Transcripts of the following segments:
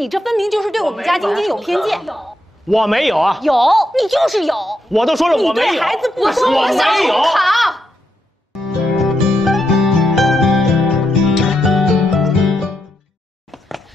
你这分明就是对我们家晶晶有偏见。我没有啊，有，你就是有。我都说了我没有。你对孩子不我说，没有。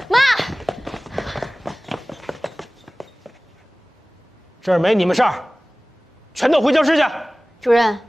妈，这儿没你们事儿，全都回教室去。主任，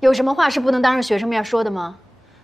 有什么话是不能当着学生面说的吗？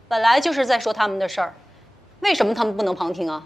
本来就是在说他们的事儿，为什么他们不能旁听啊？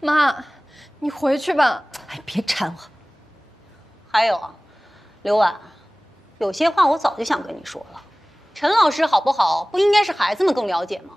妈，你回去吧。哎，别掺和。还有啊，刘婉，有些话我早就想跟你说了。陈老师好不好，不应该是孩子们更了解吗？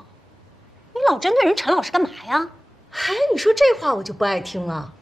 你老针对人陈老师干嘛呀？哎，你说这话我就不爱听了。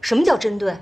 什么叫针对？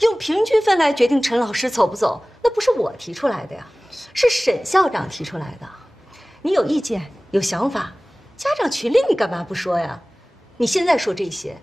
用平均分来决定陈老师走不走，那不是我提出来的呀，是沈校长提出来的。你有意见、有想法，家长群里你干嘛不说呀？你现在说这些，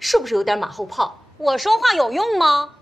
是不是有点马后炮？我说话有用吗？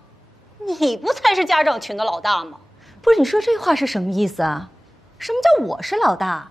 你不才是家长群的老大吗？不是，你说这话是什么意思啊？什么叫我是老大？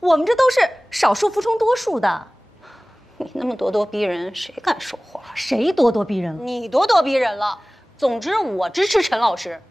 我们这都是少数服从多数的。你那么咄咄逼人，谁敢说话？谁咄咄逼人了？你咄咄逼人了。总之，我支持陈老师。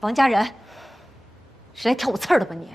王家人，是来挑我刺儿的吧你？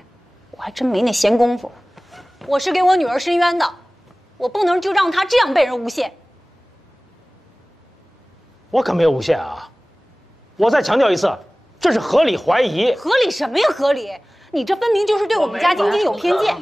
我还真没那闲工夫。我是给我女儿申冤的，我不能就让她这样被人诬陷。我可没有诬陷啊！我再强调一次，这是合理怀疑。合理什么呀？合理！你这分明就是对我们家晶晶有偏见。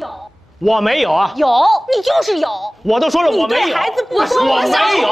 我没有啊！有，你就是有。我都说了我没有。你对孩子不说，我没有。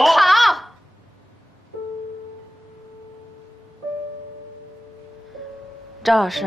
张老师，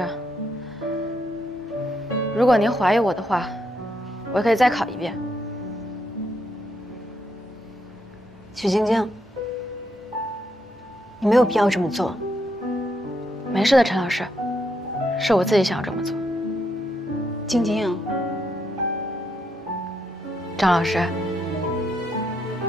如果您怀疑我的话，我可以再考一遍。许晶晶，你没有必要这么做。没事的，陈老师，是我自己想要这么做。晶晶，张老师，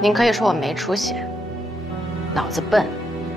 您可以说我没出息，脑子笨，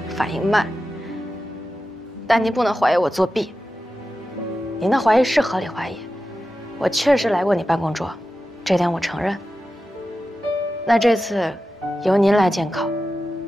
反应慢。但您不能怀疑我作弊。您的怀疑是合理怀疑，我确实来过你办公桌，这点我承认。那这次由您来监考，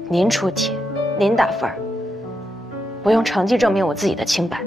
您出题，您打分我用成绩证明我自己的清白。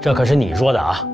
这可是你说的啊。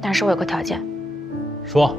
但是我有个条件。说。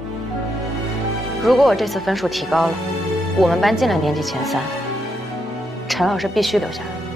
如果我这次分数提高了，我们班进了年级前三。陈老师必须留下来。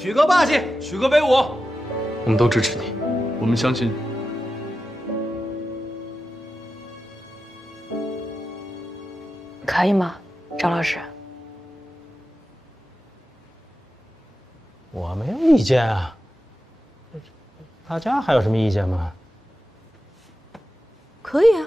许哥霸气，许哥威武，我们都支持你，我们相信。可以吗，张老师？我没有意见啊。大家还有什么意见吗？可以啊。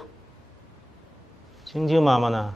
晶晶妈妈呢？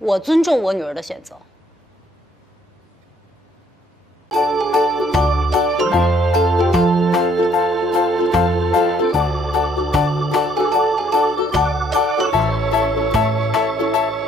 我尊重我女儿的选择。